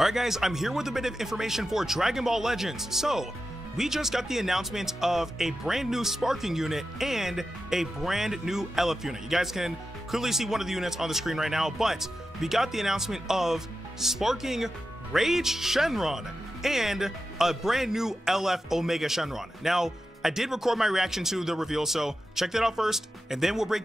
Alright guys, I'm here with a bit of information for Dragon Ball Legends. So, we just got the announcement of a brand new Sparking unit and a brand new LF unit. You guys can clearly see one of the units on the screen right now, but we got the announcement of Sparking Rage Shenron and a brand new LF Omega Shenron. Now, I did record my reaction to the reveal, so check that out first, and then we'll break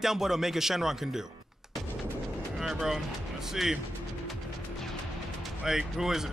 down what Omega Shenron can do. Alright, bro. Let's see. Like, who is it?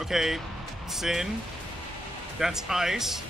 Okay, Syn. That's Eis.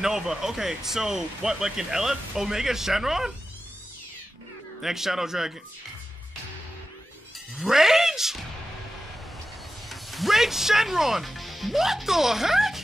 Nuova. Okay, so what, like an LF Omega Shenron? Next Shadow Dragon. Rage? Rage Shenron! What the heck?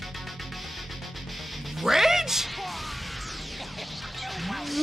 Rage?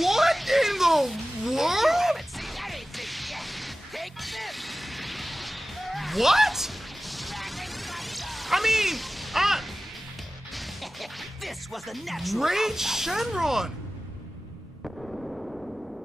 What in the world? What? I mean, uh, this was the natural. Rage Shenron!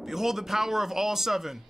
Behold the power of all seven.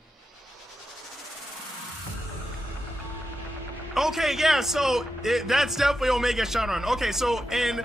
Okay, yeah, so it, that's definitely Omega Shenron. Okay, so in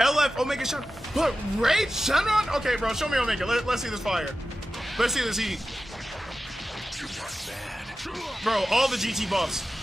LF Omega Shenron, but Rage Shenron? Okay, bro, show me Omega. Let, let's see this fire. Let's see this heat. Bro, all the GT buffs.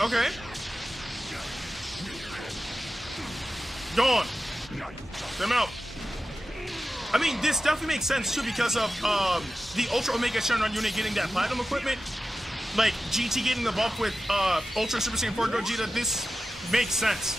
Okay. Gone. Them out. I mean, this definitely makes sense too because of um, the Ultra Omega Shenron unit getting that platinum equipment. Like GT getting the buff with uh, Ultra Super Saiyan 4 Gogeta. This makes sense.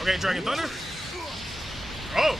Okay, Dragon Thunder. Oh.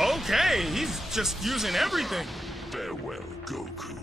Okay, he's just using everything. Farewell, Goku.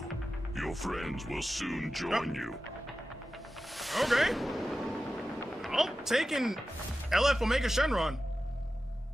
Your friends will soon join oh. you. Okay. I'll take an LF Omega Shenron.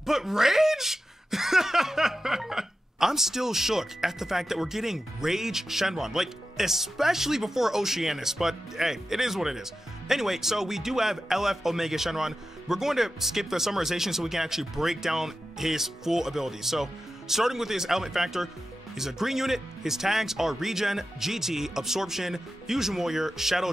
But Rage? I'm still shook at the fact that we're getting Rage Shenron, like, especially before Oceanus, but hey, it is what it is. Anyway, so we do have LF Omega Shenron. We're going to skip the summarization so we can actually break down his full abilities. So, starting with his element factor, he's a green unit. His tags are Regen, GT, Absorption, Fusion Warrior, Shadow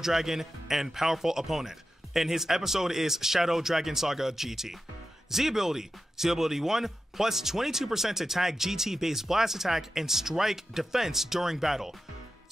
Dragon, and Powerful Opponent. And his episode is Shadow Dragon Saga GT. Z ability, Z ability 1, plus 22% to tag GT based blast attack and strike defense during battle.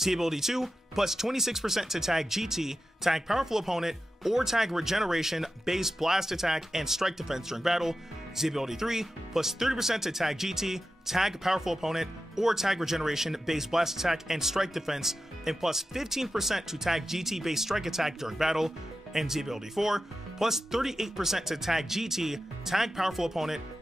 Z ability 2, plus 26% to tag GT, tag powerful opponent, or tag regeneration, base blast attack, and strike defense during battle. Z ability 3, plus 30% to tag GT, tag powerful opponent, or tag regeneration, based blast attack, and strike defense, and plus 15% to tag GT based strike attack during battle. And Z ability 4, plus 38% to tag GT, tag powerful opponent,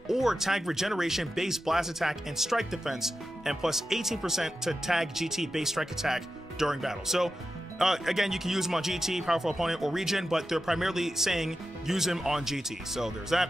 or tag regeneration, based blast attack, and strike defense, and plus 18% to tag GT based strike attack during battle. So uh, again, you can use them on GT, Powerful Opponent, or Regen, but they're primarily saying use him on GT. So there's that.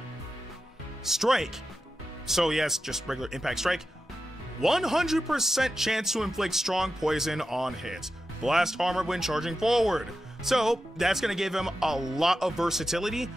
Strike. So yes, just regular Impact Strike. 100% chance to inflict strong poison on hit. Blast armor when charging forward. So that's going to give him a lot of versatility,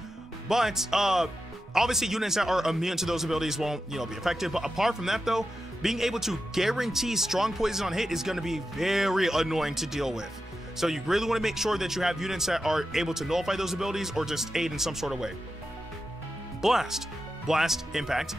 but uh, obviously units that are immune to those abilities won't, you know, be effective. But apart from that, though, being able to guarantee strong poison on hit is going to be very annoying to deal with. So you really want to make sure that you have units that are able to nullify those abilities or just aid in some sort of way. Blast. Blast, impact.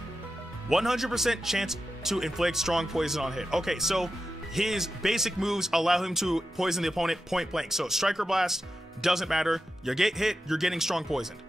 100% chance to inflict strong poison on hit. Okay, so his basic moves allow him to poison the opponent point blank. So Striker Blast doesn't matter. You get hit, you're getting strong poisoned.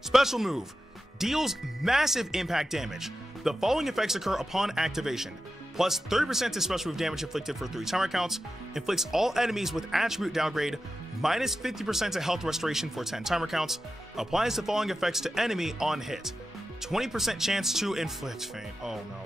Special move deals massive impact damage. The following effects occur upon activation. Plus 30% to special move damage inflicted for 3 timer counts, inflicts all enemies with attribute downgrade, minus 50% to health restoration for 10 timer counts, applies the following effects to enemy on hit. 20% chance to inflict faint. Oh no.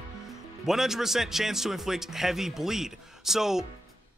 100% chance to inflict heavy bleed. So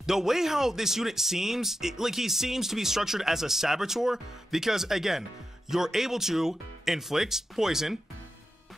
the way how this unit seems, it, like he seems to be structured as a saboteur, because again, you're able to inflict poison,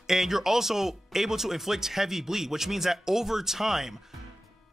and you're also able to inflict heavy bleed, which means that over time,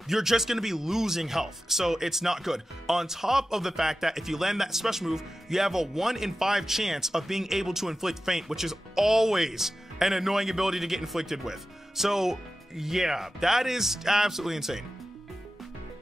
you're just going to be losing health. So it's not good. On top of the fact that if you land that special move, you have a 1 in 5 chance of being able to inflict faint, which is always an annoying ability to get inflicted with. So, yeah, that is absolutely insane.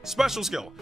Special skill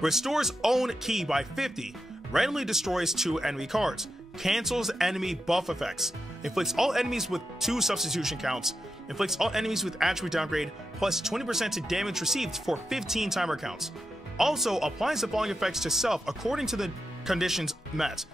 restores own key by 50, randomly destroys two enemy cards, cancels enemy buff effects, inflicts all enemies with two substitution counts, inflicts all enemies with attribute downgrade plus 20% to damage received for 15 timer counts. Also applies the following effects to self according to the conditions met.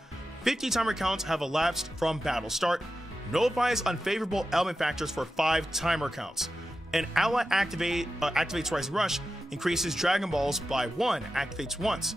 50 timer counts have elapsed from battle start, nullifies unfavorable element factors for 5 timer counts. An ally activate, uh, activates Rising Rush, increases Dragon Balls by 1, activates once.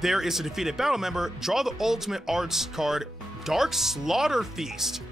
There is a defeated battle member, draw the ultimate arts card, Dark Slaughter Feast.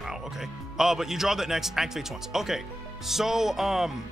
Wow, okay. Uh, but you draw that next, activates once. Okay, so, um,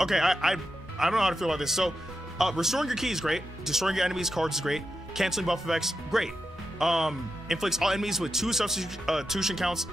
okay, I, I, I don't know how to feel about this. So, uh, restoring your key is great. Destroying your enemies' cards is great. Canceling buff effects, great. Um, inflicts all enemies with two substitution counts.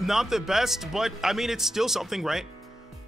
Not the best, but I mean, it's still something, right?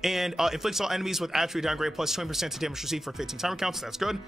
And uh, inflicts all enemies with attribute downgrade plus 20% to damage received for 15 timer counts. That's good.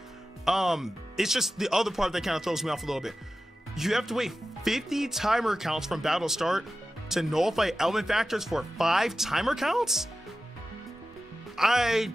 Um, it's just the other part that kind of throws me off a little bit. You have to wait 50 timer counts from battle start to nullify element factors for five timer counts? I,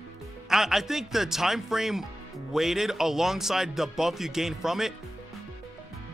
I, I think the time frame weighted alongside the buff you gain from it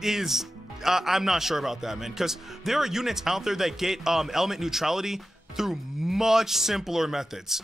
is uh, I'm not sure about that, man. Because there are units out there that get um, element neutrality through much simpler methods.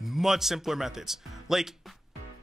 Much simpler methods. Like,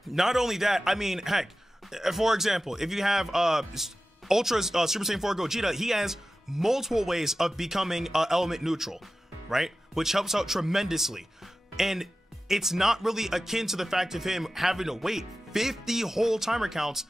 not only that, I mean, heck, for example, if you have uh, Ultra's uh, Super Saiyan 4 Gogeta, he has multiple ways of becoming uh, element neutral, right? Which helps out tremendously. And it's not really akin to the fact of him having to wait 50 whole timer counts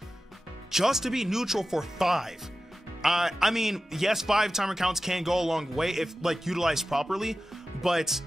just to be neutral for five. I mean, yes, five timer counts can go a long way if like utilized properly, but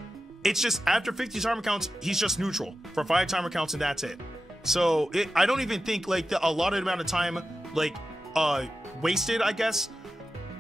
it's just after 50 timer counts, he's just neutral for five timer counts and that's it. So it, I don't even think like the allotted amount of time like uh wasted, I guess,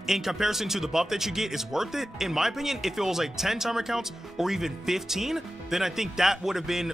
in comparison to the buff that you get is worth it. In my opinion, if it was like 10 timer counts or even 15, then I think that would have been,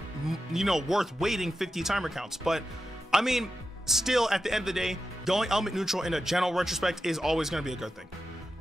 you know, worth waiting 50 timer counts. But I mean, still at the end of the day, going element neutral in a general retrospect is always going to be a good thing.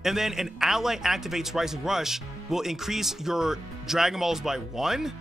And then an ally activates Rising Rush will increase your Dragon Balls by one.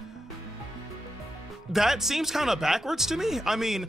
That seems kind of backwards to me. I mean,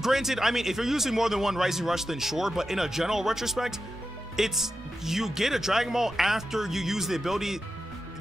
granted, I mean, if you're using more than one Rising Rush, then sure, but in a general retrospect, it's you get a Dragon Ball after you use the ability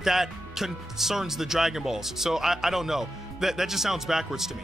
that concerns the Dragon Balls. So I, I don't know. That that just sounds backwards to me.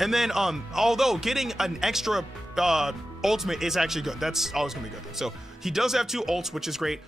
And then um although getting an extra uh ultimate is actually good. That's always gonna be good. So he does have two ults, which is great.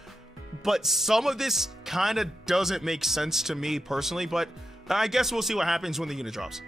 But some of this kind of doesn't make sense to me personally, but I guess we'll see what happens when the unit drops.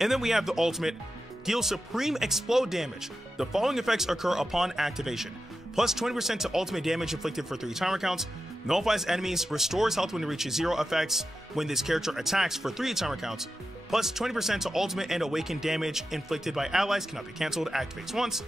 And then we have the ultimate, deal supreme explode damage. The following effects occur upon activation plus 20% to ultimate damage inflicted for 3 timer counts, nullifies enemies, restores health when it reaches 0 effects when this character attacks for 3 timer counts, plus 20% to ultimate and awakened damage inflicted by allies cannot be cancelled, activates once,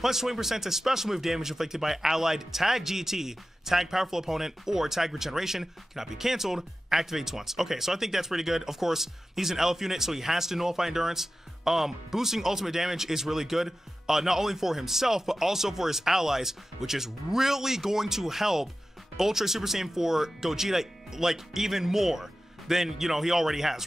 plus 20% to special move damage inflicted by allied tag GT, tag powerful opponent, or tag regeneration cannot be cancelled, activates once. Okay, so I think that's pretty good. Of course, he's an LF unit, so he has to nullify endurance. Um, boosting ultimate damage is really good uh, not only for himself, but also for his allies, which is really going to help Ultra Super Saiyan 4 Gogeta like even more than you know he already has,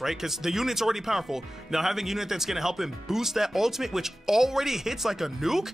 right? Because the unit's already powerful. Now having a unit that's gonna help him boost that ultimate, which already hits like a nuke,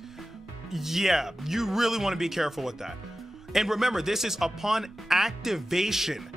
yeah, you really want to be careful with that. And remember, this is upon activation.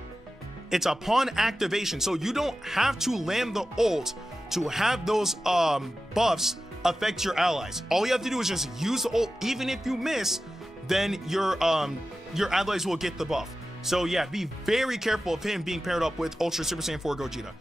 It's upon activation, so you don't have to land the ult to have those um, buffs affect your allies. All you have to do is just use the ult. Even if you miss, then your um your allies will get the buff. So yeah, be very careful of him being paired up with Ultra Super Saiyan 4 Gogeta.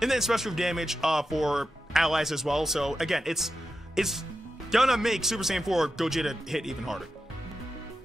And then special damage uh, for allies as well. So again, it's it's gonna make Super Saiyan 4 Gogeta hit even harder.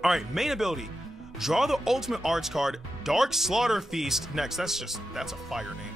All right, main ability. Draw the ultimate arts card, Dark Slaughter Feast. Next, that's just that's a fire name.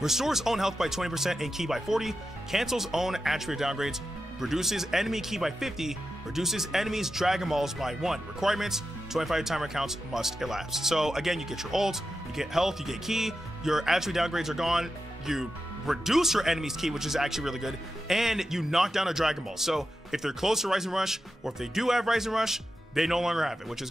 Restores own health by 20% and key by 40. Cancels own attribute downgrades reduces enemy key by 50, reduces enemies Dragon Balls by 1. Requirements 25 timer counts must elapse. So again, you get your ult, you get health, you get key, your attribute downgrades are gone, you reduce your enemy's key, which is actually really good, and you knock down a Dragon Ball. So if they're close to Rising Rush, or if they do have Rising Rush, they no longer have it, which is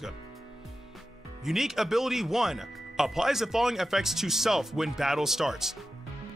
good. Unique ability 1 applies the following effects to self when battle starts.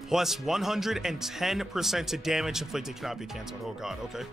Plus 110% to damage inflicted cannot be canceled. Oh god, okay.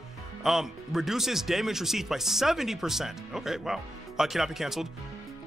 Um, reduces damage received by 70%. Okay, wow. Uh, cannot be canceled.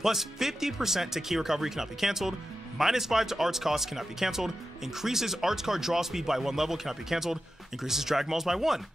Plus 50% to key recovery cannot be canceled. Minus 5 to arts cost cannot be canceled. Increases arts card draw speed by one level cannot be canceled. Increases Dragon Balls by one.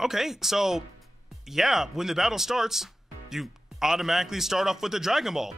Okay, so yeah, when the battle starts, you automatically start off with the Dragon Ball.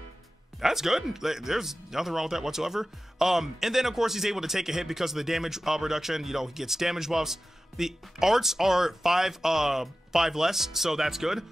That's good. There's nothing wrong with that whatsoever. Um, and then of course he's able to take a hit because of the damage uh, reduction. You know, he gets damage buffs. The arts are five, uh, five less, so that's good.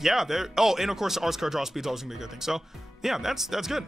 Yeah, there. Oh, and of course the arts card draw speed is always gonna be a good thing. So yeah, that's that's good.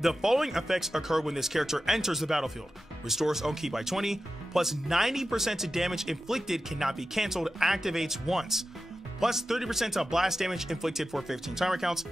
The following effects occur when this character enters the battlefield. Restores own key by 20, plus 90% to damage inflicted cannot be cancelled, activates once. Plus 30% to blast damage inflicted for 15 timer counts,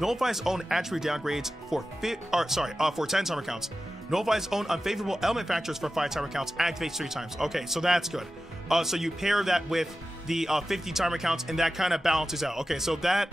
nullifies own attribute downgrades for fi- or, sorry, uh, for 10 timer counts, nullifies own unfavorable element factors for 5 timer counts, activates 3 times. Okay, so that's good. Uh, so you pair that with the uh, 50 timer counts, and that kind of balances out. Okay, so that,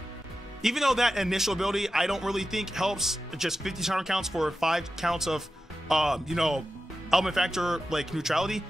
even though that initial ability I don't really think helps, just 50 timer counts for 5 counts of, uh, you know, element factor like neutrality,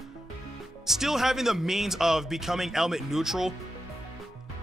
still having the means of becoming element neutral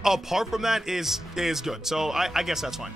apart from that is is good. So I, I guess that's fine.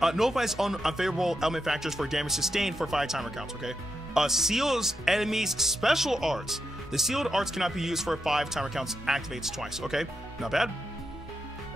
Uh, nullifies un- unfavorable element factors for damage sustained for five timer counts. Okay. Uh, seals enemies special arts. The sealed arts cannot be used for five timer counts. Activates twice. Okay, not bad.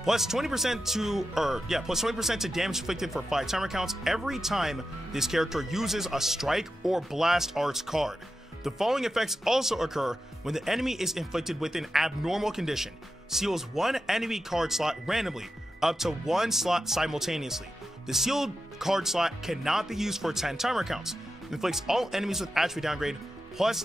Plus 20% to, or yeah, plus 20% to damage inflicted for five timer counts every time this character uses a strike or blast arts card. The following effects also occur when the enemy is inflicted with an abnormal condition. Seals one enemy card slot randomly, up to one slot simultaneously. The sealed card slot cannot be used for 10 timer counts. Inflicts all enemies with attribute downgrade plus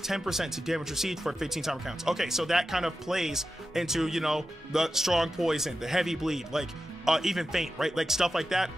10% to damage received for 15 timer counts. Okay, so that kind of plays into, you know, the strong poison, the heavy bleed, like uh, even faint, right? Like stuff like that.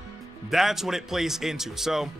That's what it plays into. So,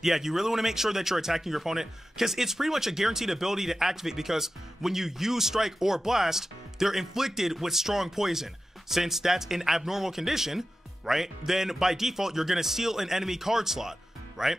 yeah, you really want to make sure that you're attacking your opponent because it's pretty much a guaranteed ability to activate because when you use strike or blast, they're inflicted with strong poison. Since that's an abnormal condition, right? Then by default, you're to seal an enemy card slot, right?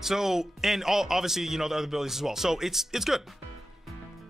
So, and all, obviously, you know, the other abilities as well. So it's it's good.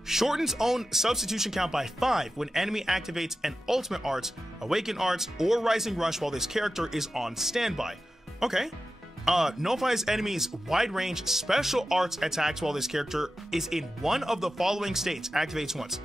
Shortens own substitution count by 5 when enemy activates an ultimate arts, awaken arts, or rising rush while this character is on standby. Okay. Uh, nullifies enemies wide range special arts attacks while this character is in one of the following states. Activates once.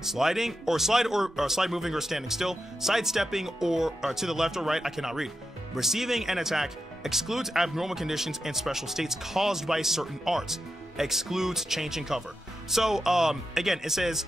Sliding or slide or uh, slide moving or standing still, sidestepping or uh, to the left or right. I cannot read. Receiving an attack excludes abnormal conditions and special states caused by certain arts. Excludes changing cover. So um, again, it says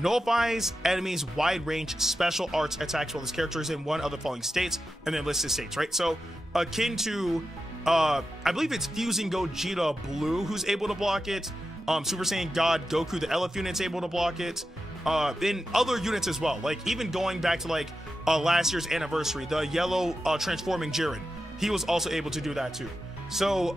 nullifies enemies wide range special arts attacks while this character is in one of the following states, and then lists the states. Right. So akin to uh, I believe it's fusing Gogeta Blue who's able to block it. Um, Super Saiyan God Goku the LF unit's able to block it uh, in other units as well. Like even going back to like uh, last year's anniversary, the yellow uh, transforming Jiren, he was also able to do that too. So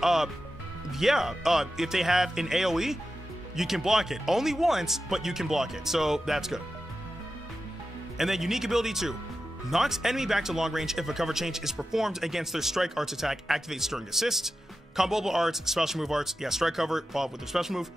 uh, yeah, uh, if they have an AOE, you can block it only once, but you can block it. So that's good. And then unique ability two. Knocks enemy back to long range if a cover change is performed against their strike arts attack, activates during assist. Comboable arts, special move arts, yeah, strike cover, followed with their special move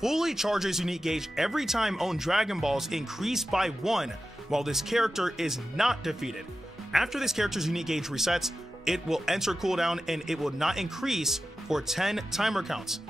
fully charges unique gauge every time own Dragon Balls increase by one while this character is not defeated. After this character's unique gauge resets, it will enter cooldown and it will not increase for 10 timer counts.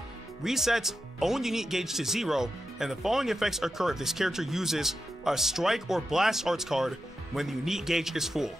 Resets own unique gauge to zero, and the following effects occur if this character uses a strike or blast arts card when the unique gauge is full.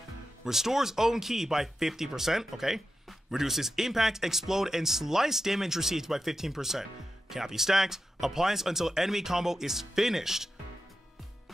Restores own key by 50%, okay? Reduces impact, explode, and slice damage received by 15% cannot be stacked, applies until enemy combo is finished.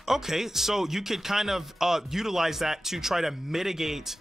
Okay, so you could kind of uh, utilize that to try to mitigate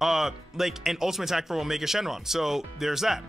uh, like an ultimate attack for Omega Shenron. So there's that.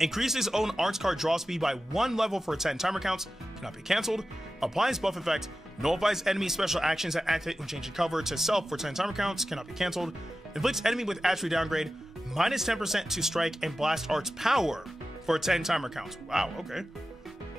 Increases own arts card draw speed by one level for 10 timer counts, cannot be cancelled. Applies buff effect, nullifies enemy special actions that activate when changing cover to self for 10 timer counts, cannot be cancelled. Inflicts enemy with attribute downgrade, minus 10% to strike and blast arts power for 10 timer counts. Wow, okay.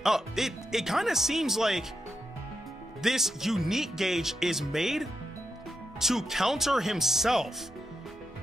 uh, it it kind of seems like this unique gauge is made to counter himself.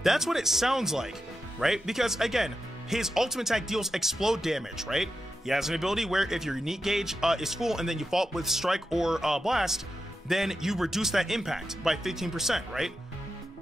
That's what it sounds like, right? Because again, his ultimate attack deals explode damage, right? He has an ability where if your unique gauge uh, is full and then you fall with strike or uh, blast, then you reduce that impact by 15%, right?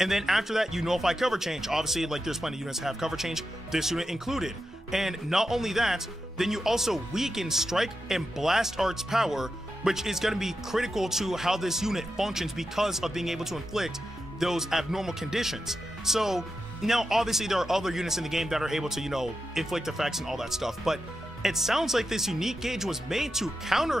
And then after that, you nullify cover change. Obviously, like there's plenty of units have cover change, this unit included. And not only that, then you also weaken strike and blast art's power, which is going to be critical to how this unit functions because of being able to inflict those abnormal conditions. So now, obviously, there are other units in the game that are able to, you know, inflict effects and all that stuff, but it sounds like this unique gauge was made to counter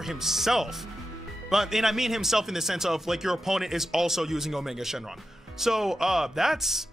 himself. But, and I mean himself in the sense of like your opponent is also using Omega Shenron. So uh, that's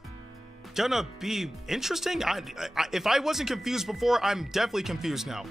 gonna be interesting. I, I, if I wasn't confused before, I'm definitely confused now.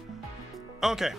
Okay.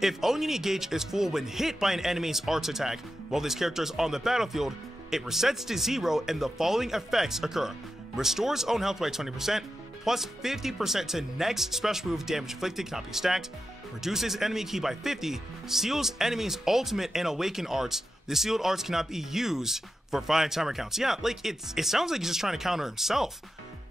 If Onini Gauge is full when hit by an enemy's arts attack while this character is on the battlefield, it resets to zero and the following effects occur. Restores own health by 20%, plus 50% to next special move damage inflicted cannot be stacked, reduces enemy key by 50, seals enemy's ultimate and awaken arts. The sealed arts cannot be used for five timer counts. Yeah, like it's it sounds like he's just trying to counter himself.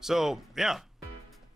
So yeah.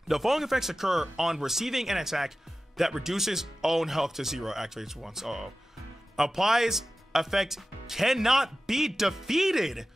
The following effects occur on receiving an attack that reduces own health to zero, activates once. Uh oh. Applies effect cannot be defeated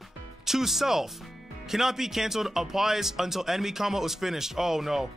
to self. Cannot be cancelled, applies until enemy combo is finished. Oh no.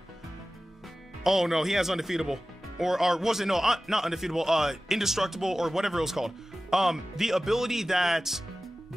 Oh no, he has undefeatable. Or, or was it no, uh, not undefeatable, uh, indestructible or whatever it was called. Um, the ability that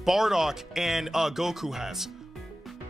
Bardock and uh, Goku has.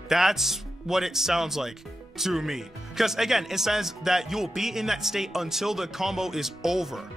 That's what it sounds like to me. Because again, it says that you'll be in that state until the combo is over,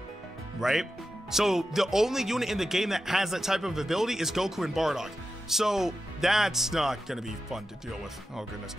right? So the only unit in the game that has that type of ability is Goku and Bardock. So that's not gonna be fun to deal with. Oh goodness.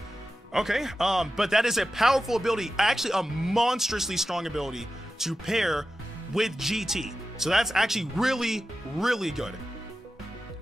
Okay, um, but that is a powerful ability, actually a monstrously strong ability to pair with GT. So that's actually really, really good.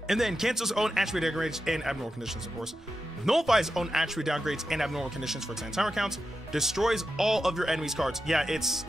And then cancels own attribute downgrades and abnormal conditions, of course. Nullifies own attribute downgrades and abnormal conditions for 10 timer counts. Destroys all of your enemy's cards. Yeah, it's.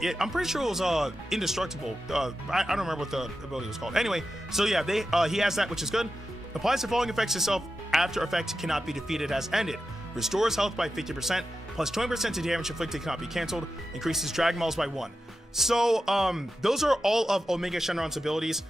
It, I'm pretty sure it was uh, indestructible. Uh, I, I, don't remember what the ability was called. Anyway, so yeah, they uh, he has that, which is good. Applies the following effects itself after effect cannot be defeated has ended. Restores health by 50%, plus 20% to damage inflicted cannot be cancelled. Increases Dragon Balls by 1. So, um, those are all of Omega Shenron's abilities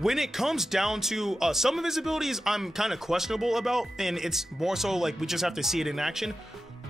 when it comes down to uh, some of his abilities, I'm kind of questionable about, and it's more so like we just have to see it in action.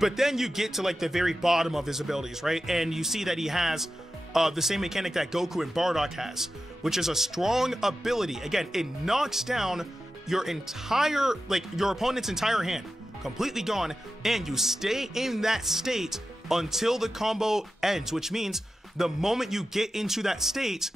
But then you get to like the very bottom of his abilities, right? And you see that he has uh, the same mechanic that Goku and Bardock has, which is a strong ability. Again, it knocks down your entire, like your opponent's entire hand, completely gone, and you stay in that state until the combo ends, which means the moment you get into that state,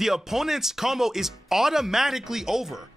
the opponent's combo is automatically over.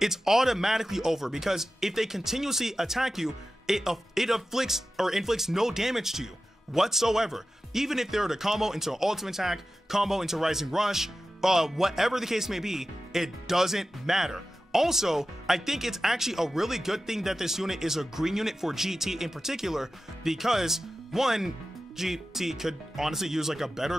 It's automatically over because if they continuously attack you, it it afflicts or inflicts no damage to you whatsoever. Even if they're to combo into an ultimate attack, combo into rising rush, uh, whatever the case may be, it doesn't matter. Also, I think it's actually a really good thing that this unit is a green unit for GT in particular because one, GT could honestly use like a better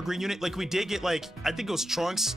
green unit. Like we did get like, I think it was Trunks,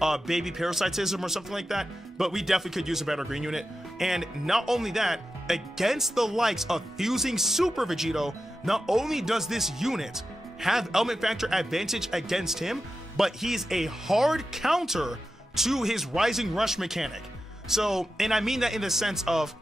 uh, Baby Parasitism or something like that, but we definitely could use a better green unit. And not only that, against the likes of fusing Super Vegito, not only does this unit have element factor advantage against him, but he's a hard counter to his Rising Rush mechanic. So, and I mean that in the sense of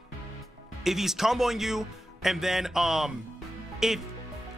if he's comboing you and then um if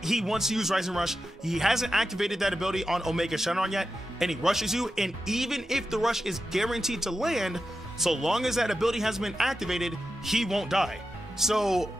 he wants to use Rising Rush. He hasn't activated that ability on Omega Shenron yet, and he rushes you. And even if the rush is guaranteed to land, so long as that ability has been activated, he won't die. So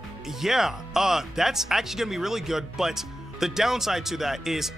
yeah, uh, that's actually gonna be really good. But the downside to that is,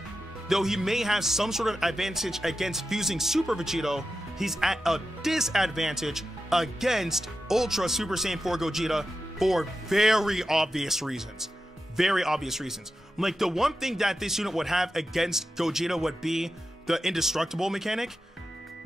though he may have some sort of advantage against fusing Super Vegito, he's at a disadvantage against Ultra Super Saiyan 4 Gogeta for very obvious reasons. Very obvious reasons. Like the one thing that this unit would have against Gogeta would be the indestructible mechanic.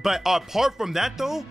But apart from that though,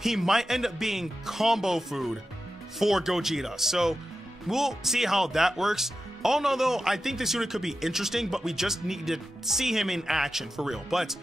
he might end up being combo food for Gogeta. So we'll see how that works. All in all, though, I think this unit could be interesting, but we just need to see him in action for real. But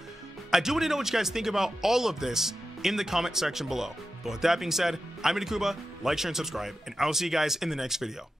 I do want to know what you guys think about all of this in the comment section below. But with that being said, I'm Ndukauba, like, share, and subscribe, and I'll see you guys in the next video.